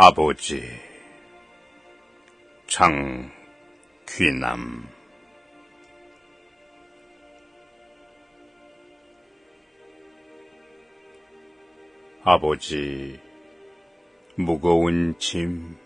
아버지 장귀남. 아버지 무거운 짐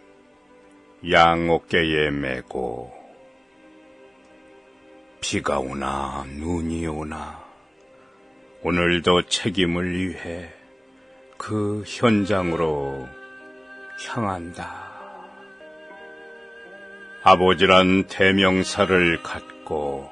양어깨에 메고 비가 오나 눈이 오나 오늘도 책임을 위해 그 현장으로 향한다. 아버지란 대명사를 갖고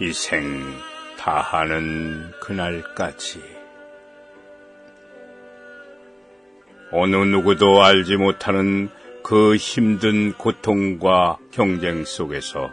이생 다하는 그날까지 어느 누구도 알지 못하는 그 힘든 고통과 경쟁 속에서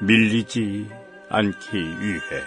밀리지 않기 위해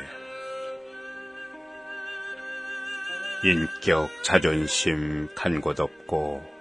인격, 자존심 간곳 없고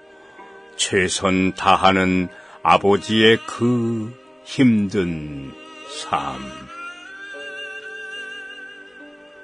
최선 다하는 아버지의 그 힘든 삶.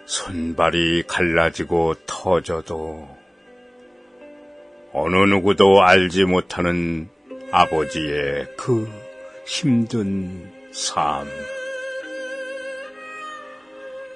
손발이 갈라지고 터져도 어느 누구도 알지 못하는 아버지의 그 힘든 삶.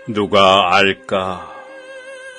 누가 알까?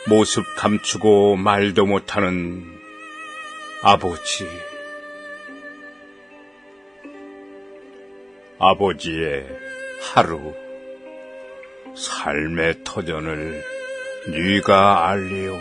모습 감추고 말도 못하는 아버지. 아버지의 하루, 삶의 터전을 네가 알리오.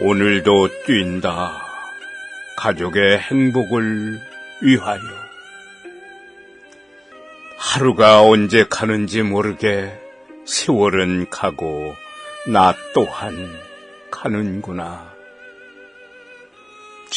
오늘도 뛴다. 가족의 행복을 위하여. 하루가 언제 가는지 모르게 세월은 가고 나 또한 가는구나.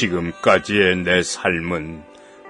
지금까지의 내 삶은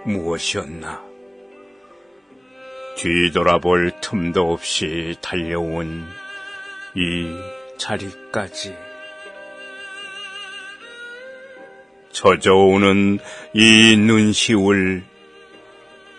무엇이었나? 뒤돌아볼 틈도 없이 달려온 이 자리까지. 젖어오는 이 눈시울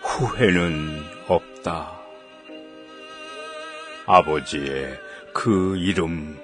후회는 없다. 아버지의 그 이름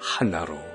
하나로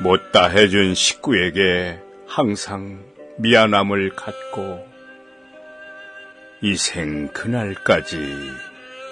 못다 해준 식구에게 항상 미안함을 갖고 이생 그날까지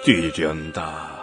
뛰련다.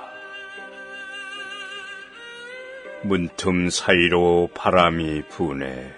문틈 사이로 바람이 부네.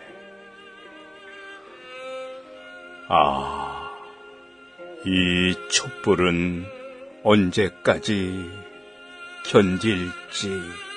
아, 이 촛불은 언제까지 견딜지.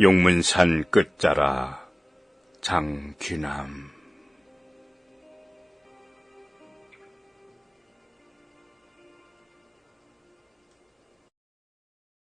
용문산 끝자락 장귀남